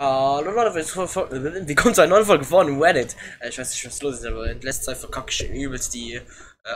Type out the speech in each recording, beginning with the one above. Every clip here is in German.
Hallo Leute, wie kommt zu einer neuen Folge von Reddit? Äh, Ich weiß nicht, was los ist, aber in letzter Zeit verkacke ich übelst die äh,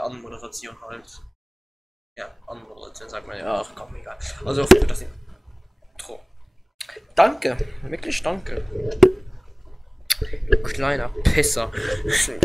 Anmoderation halt. Ja, Anmoderation sagt man ja, ach komm, egal. Also ich, dass ich. Tro. Danke, wirklich danke. Du kleiner Pisser.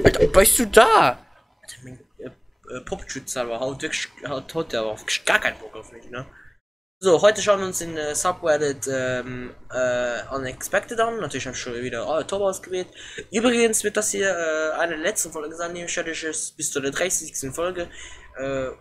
Alter, bist du da? Alter, mein äh, äh, Popschützer haut wirklich, hat heute aber auf gar keinen Bock auf mich, ne? So, heute schauen wir uns in äh, Subreddit ähm, äh, Unexpected an. Natürlich habe ich schon wieder alle Top ausgewählt. Übrigens wird das hier äh, eine der letzten Folge sein, nämlich ich es bis zu der 30. Folge äh,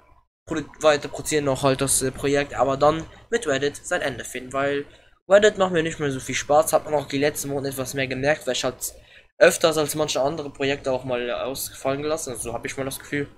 weiter produzieren noch halt das äh, Projekt, aber dann mit Reddit sein Ende finden, weil Reddit macht mir nicht mehr so viel Spaß. Hat man auch die letzten Monate etwas mehr gemerkt, weil ich halt öfters als manche andere Projekte auch mal ausfallen gelassen. Also, so habe ich mal das Gefühl.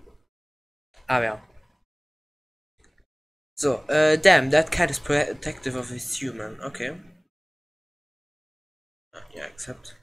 Aber ja. So, uh, damn, that cat is protective of his human. Okay. Uh, yeah, accept.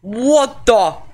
What the?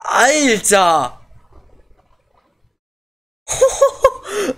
Alter!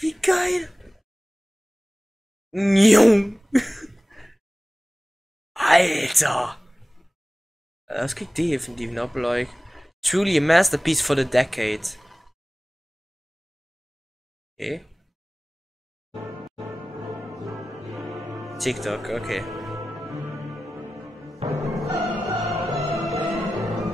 Wie geil! Njung. Alter! Das kriegt definitiv ein Up-Like. Truly a masterpiece for the decade. Okay. TikTok, okay.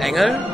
Engel?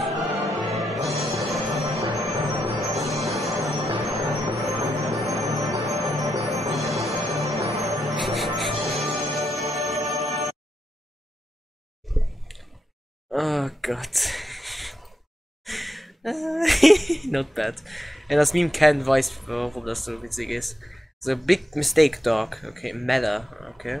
Not bad. Wer das Meme kennt, weiß, warum das so witzig ist. So, Big Mistake Dog. Okay, Meta. Okay.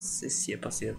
Was ist hier passiert?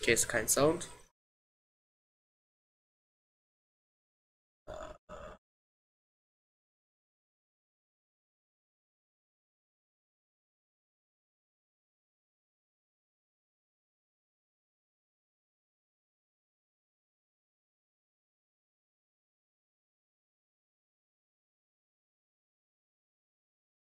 Okay, ist kein Sound.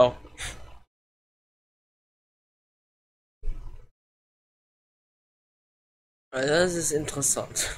Oh. Das ist interessant.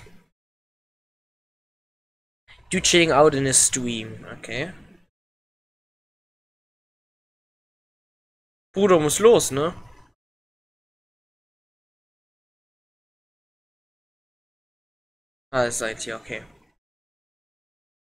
Du chilling out in a stream, okay. Bruder muss los, ne? Ah, seid hier, okay.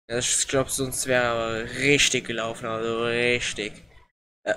Ich glaube, sonst wäre richtig gelaufen, also richtig. Äh.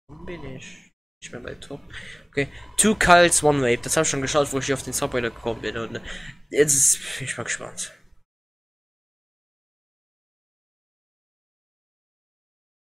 Wo bin ich? Ich bin bei Top. Okay. Two Cults, One Wave. Das habe ich schon geschaut, wo ich auf den Subway gekommen bin. Und jetzt ist, bin ich mal gespannt.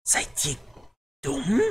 Seid ihr dumm?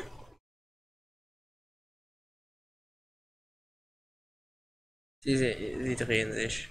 Sie, sie drehen sich.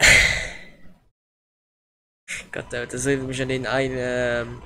Gott, das erinnert mich an den einen, ähm,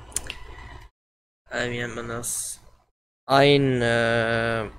äh, wie nennt man das? Ein, äh,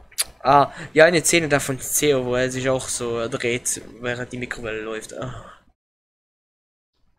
ah, ja, eine Szene da von CEO, wo er sich auch so dreht, während die Mikrowelle läuft. Ah.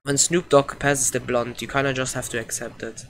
When Snoop Dogg passes the blunt, you kinda just have to accept it.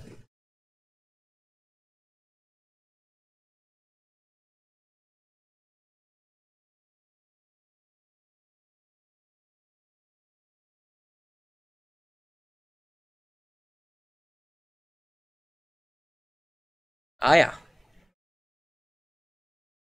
Ah ja.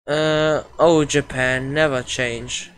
Uh, oh, Japan, never change.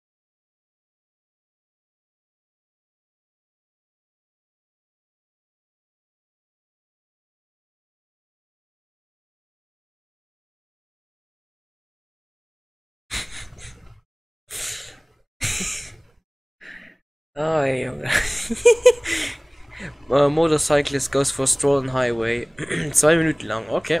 Ah, Junge. uh, motorcyclist goes for a stroll on highway. Zwei Minuten lang, okay.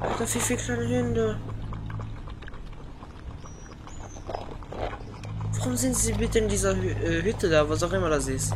Alter, wie viele kleine Hunde. Warum sind sie bitte in dieser Hü äh, Hütte da, was auch immer das ist?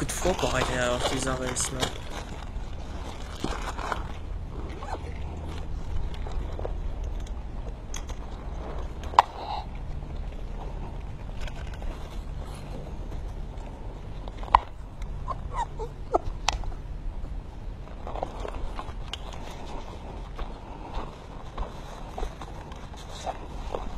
Ja, die gut vorbereitet ja auch die Sache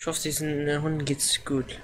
Ich hoffe, diesen äh, Hunden geht's gut.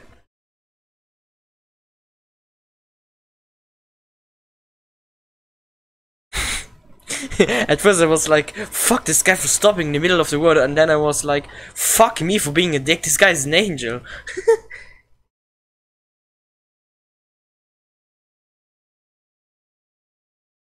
At first I was like, fuck this guy for stopping in the middle of the road, and then I was like, fuck me for being a dick, this guy is an angel.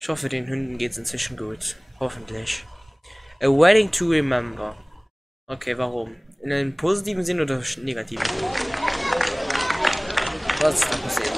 ich hoffe, den Hunden geht's inzwischen gut. Hoffentlich. A wedding to remember. Okay, warum? In einem positiven Sinn oder negativen? Was ist da passiert?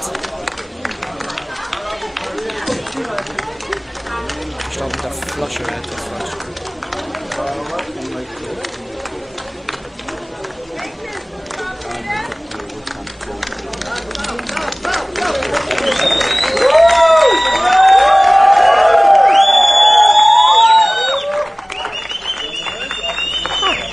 Ich glaube, mit der Flasche wäre etwas falsch.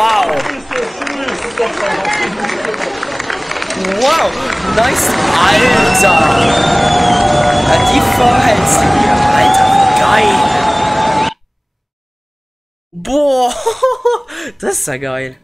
Wow! Wow! Nice! Alter! Ja, die verhältst du dir, Alter, geil! Boah! Das ist ja geil!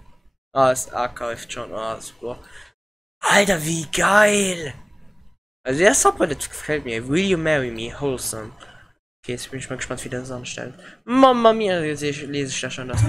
Ah, es archived schon, ah, super. Alter, wie geil! Also der Subreddit gefällt mir. Will you marry me? Wholesome. Okay, jetzt bin ich mal gespannt, wie das anstellt. Mama mia, lese ich, lese ich da schon das.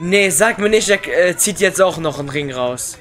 Nee, sag mir nicht, er äh, zieht jetzt auch noch einen Ring raus.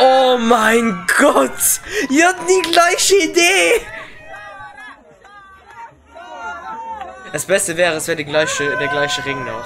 Oh mein Gott! Ihr habt die gleiche Idee! Das Beste wäre, es wäre gleiche, der gleiche Ring noch.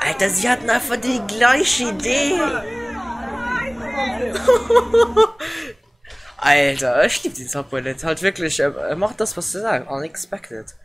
Alter, sie hatten einfach die gleiche Idee. Alter, ich liebe den Subreddit. Halt wirklich, er, macht das, was sie sagen. Unexpected.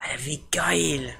Alter, wie geil.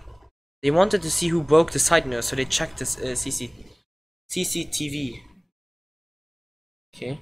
They wanted to see who broke the site nurse, so they checked this uh, CC CCTV. Okay.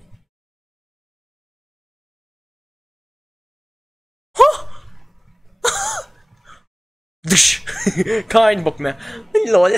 Kein Bock mehr. Lol.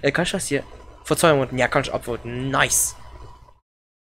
Äh, kann ich das hier? vor zwei Monaten. Ja, kann ich abwarten. Nice.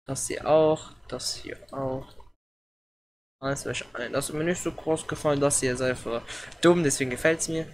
Das hier auch. Das hier auch. Alles ein. Das ist mir nicht so groß gefallen. Das hier ist einfach dumm, deswegen gefällt es mir.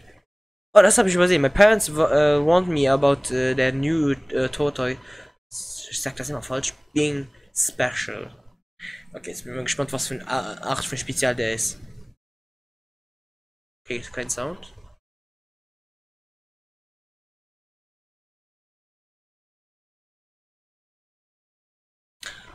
Oh, das habe ich übersehen. My parents uh, warned me about uh, their new uh, Tortoise. Ich sag das immer falsch. Being special. Okay, jetzt bin ich gespannt, was für ein 8 für ein Spezial der ist. Okay, kein Sound.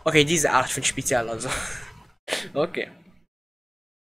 Okay, diese Art von Spezial also. okay.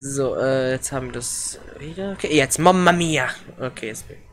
So, äh, jetzt haben wir das wieder. Okay, jetzt Mamma Mia. Okay, jetzt bin ich.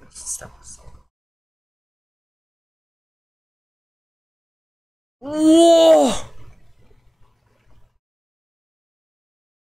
Wow!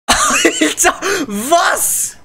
Alter, was?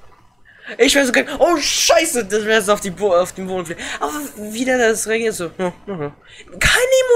Ich weiß sogar. Oh Scheiße, das wäre auf die Bo auf dem Boden. Aber wieder das reagiert so. Keine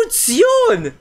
Emotion.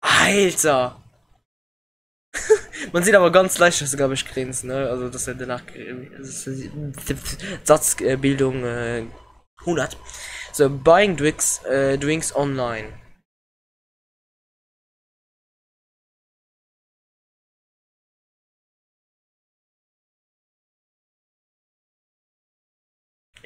Alter. Man sieht aber ganz leicht, dass du glaube ich grinst, ne? Also dass er danach Satzbildung äh, 100. So buying drinks äh, drinks online.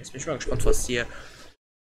Jetzt bin ich mal gespannt, was hier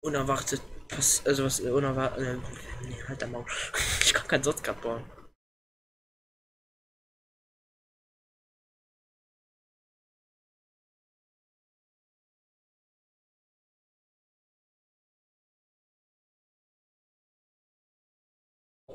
unerwartet passiert. Also was unerwartet. Äh, nee, halt der Maul. ich kann keinen Satz gerade bauen.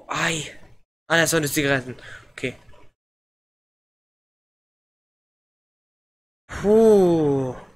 Ei. Ah, das waren die Zigaretten. Okay. Puh.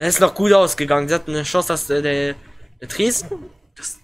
Es ist noch gut ausgegangen. Sie hatten eine Chance, dass der, der, der Tresen. Das,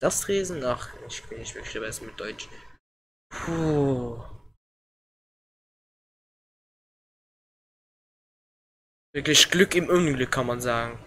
das Tresen? Ach, ich bin nicht wirklich besser mit Deutsch. Puh. Wirklich Glück im Unglück, kann man sagen.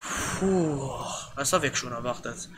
Puh. Was habe ich schon erwartet?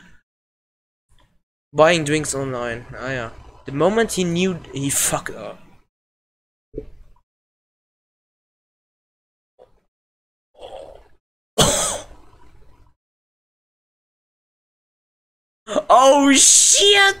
Buying drinks online. Ah ja. The moment he knew he fucked up. Oh shit!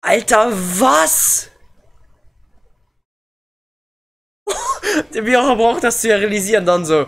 Alter, was? Wie auch braucht das zu realisieren, dann so.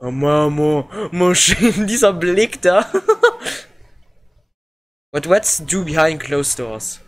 Oh Mamo, Moschin, dieser Blick da. But what's do behind closed doors?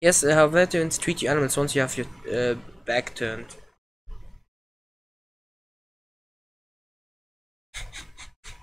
Yes, uh, how veterans treat you animals once you have your uh, back turned.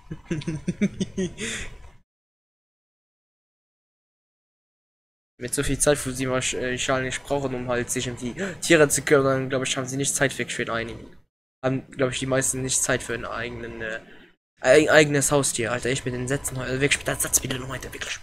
Mit so viel Zeit, wo sie wahrscheinlich äh, brauchen, um halt sich um die Tiere zu kümmern, glaube ich, haben sie nicht Zeit für den einigen. Haben, glaube ich, die meisten nicht Zeit für einen eigenen, äh, ein eigenes Haustier, Alter. Ich mit den Sätzen heute, wirklich, das Satz wieder noch weiter, wirklich.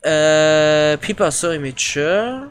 Äh, Pipa, sorry, mit. Wir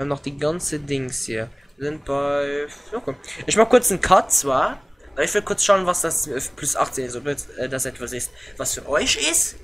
haben noch die ganze Dings hier. Wir sind bei. Okay. Ich mach kurz einen Cut zwar. Ich will kurz schauen, was das plus 18 so äh, das etwas ist, was für euch ist.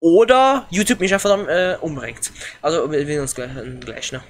Oder YouTube mich einfach äh, umbringt. Also wir sehen uns gleich, äh, gleich ne?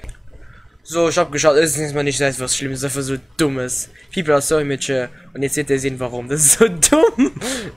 So, ich hab geschaut, es ist mal nicht etwas Schlimmes, einfach so dummes. People are so immature. Und jetzt seht ihr sehen, warum. Das ist so dumm.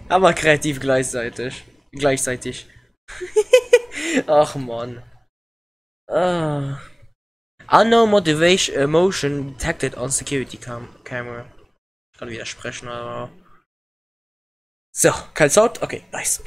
Aber kreativ gleichzeitig. Gleichzeitig. Ach man. Ah. Unknown motivation emotion detected on security cam camera kann widersprechen, aber. So, kein Sound? Okay, nice.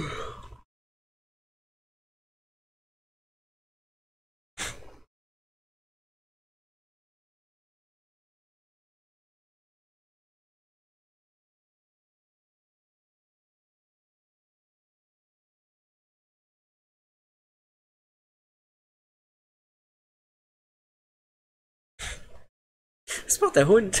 Was macht der Hund?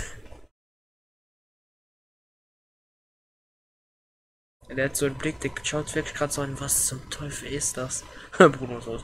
Der hat so einen Blick, der schaut wirklich gerade so an, was zum Teufel ist das? Bruno ist aus.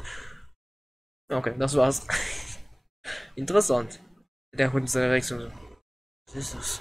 Okay, das war's. Interessant. Der Hund seine Reaktion so. Was ist das?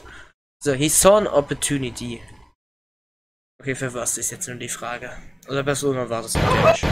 So, he saw an opportunity. Okay, für was ist jetzt nur die Frage? Oder besser war das natürlich.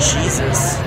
Jesus.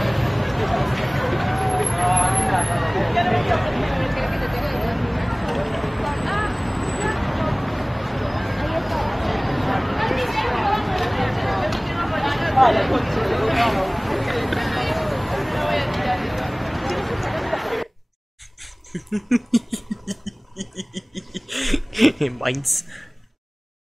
Meins.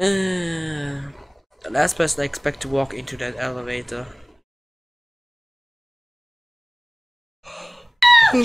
Uh, the last person I expect to walk into that elevator. No.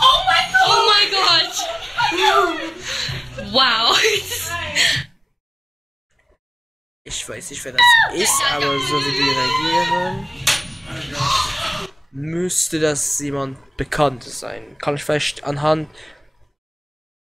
Oh my god. Oh my god. Wow. Ich weiß nicht, wer das ist, aber so wie die reagieren, müsste das jemand Bekanntes sein. Kann ich vielleicht anhand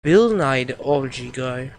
Bill Nye, the Orgy Guy.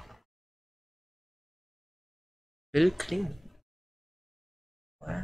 Bill Kling. Äh,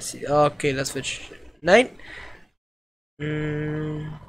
sie- Okay, das wird. sch- Nein! Mm.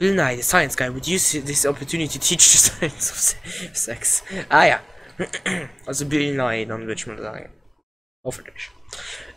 Bill Nye, the science guy, would use this opportunity to teach the science of se- sex. Ah ja. Also Bill Nye, dann würde ich mal sagen. Hoffentlich.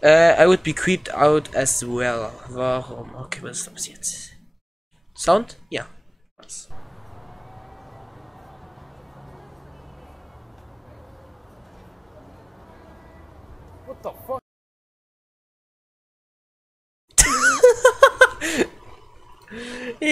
Äh, I would be creeped out as well. Warum? Okay, was ist da passiert? Sound? Ja. Was?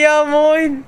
Ja, moin!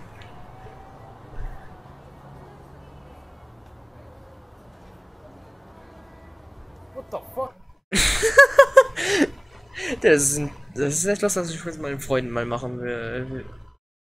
das ist, ein- das ist etwas, was ich mit meinen Freunden mal machen will.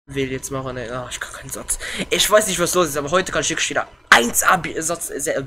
Will jetzt machen. Ah, ich kann keinen Satz. Ich weiß nicht, was los ist, aber heute kann ich wirklich wieder 1 ab Satz, Se-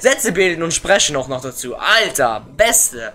Sätze bilden und sprechen auch noch dazu. Alter, beste.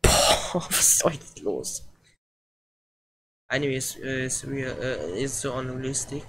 Boah, was ist heute los? anyways uh, it's real uh, it's so unrealistic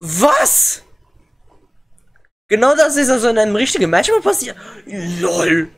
Was? Genau das ist also in einem richtigen Match mal passiert. LOL.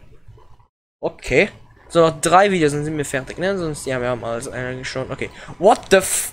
Okay. So, noch drei Videos, dann sind wir fertig, ne? Sonst, ja, wir haben alles schon. Okay. What the f...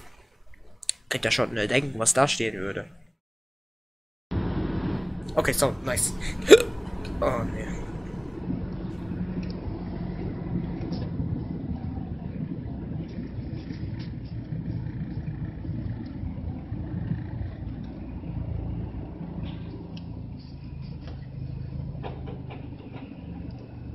Kriegt ja schon äh, denken, was da stehen würde. Okay, so, nice. oh, ne.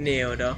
Nee, oder?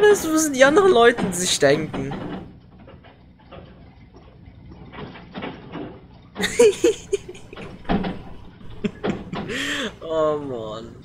Das müssen die anderen Leute sich denken. oh Mann.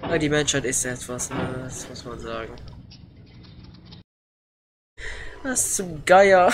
Ja, die Menschheit ist etwas, ne? das muss man sagen. Was zum Geier.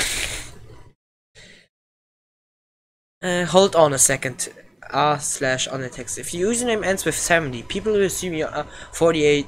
Uh, hold on a second. R slash on the text. If your username ends with 70, people will assume you're a 48,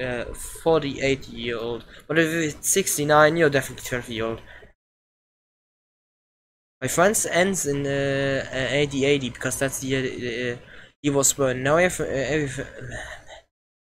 uh, 48 year old. But if it's 69, you're definitely 12 year old. My friends ends in uh, uh, 80 80 because that's the year uh, he was born. Now, if, uh, every,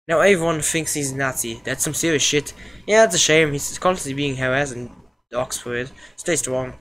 now everyone thinks he's Nazi. That's some serious shit. Yeah, it's a shame. He's constantly being harassed and dogs for it. Stay strong.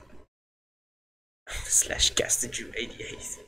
slash Gaster Jew 88.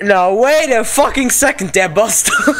Now wait a fucking second there, Buster.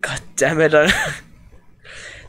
God damn it.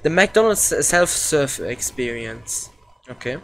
The McDonald's self-serve experience. Okay.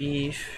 Beef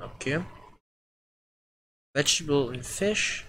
Okay. Vegetable and fish.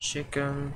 Chicken.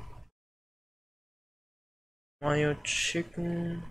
Mayo chicken.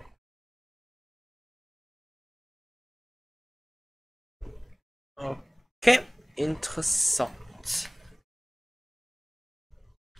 Okay, interessant.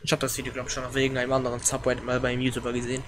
Ich habe das Video glaube ich schon wegen einem anderen Subreddit mal beim YouTuber gesehen.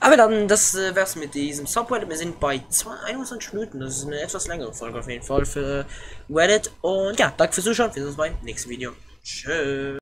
Aber dann, das äh, wär's mit diesem Subreddit. Wir sind bei 21 Minuten. Das ist eine etwas längere Folge auf jeden Fall für Reddit. Und ja, danke fürs Zuschauen. Wir sehen uns beim nächsten Video. Tschüss.